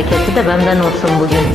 hareketi de benden olsun bugün.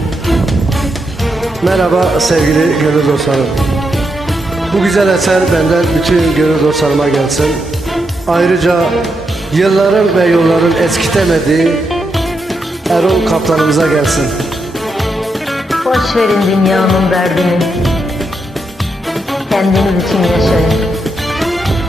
Merhaba sevgili gönül dostlarım. Bu güzel eser benden bütün gönül dostlarıma gelsin. Ayrıca yılların ve yolların eskitemediği Erol kaptanımıza gelsin. Boş verin dünyanın derdini. Kendiniz için yaşayın.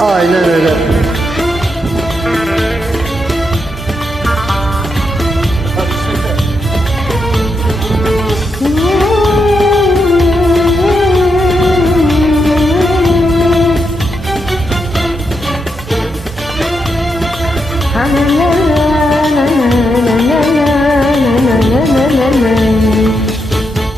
Aynen öyle.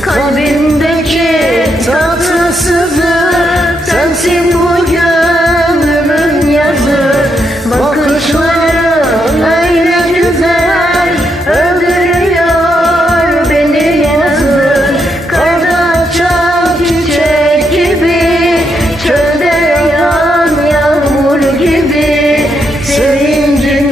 Kalbimdeki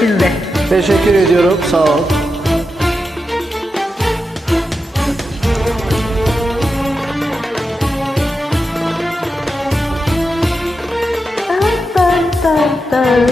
Sizde. Teşekkür ediyorum. Sağ ol.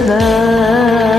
Lay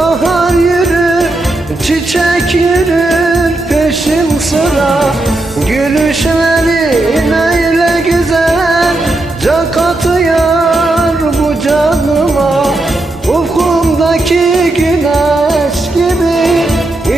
bahar yürür Çiçek yürür peşim sıra. Gülüşlerin öyle güzel Can katıyor bu canıma. Ufkumdaki güneş gibi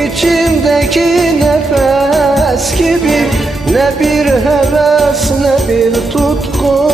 içimdeki nefes gibi. Ne bir heves ne bir tutku.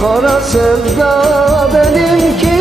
Kara sevda benimki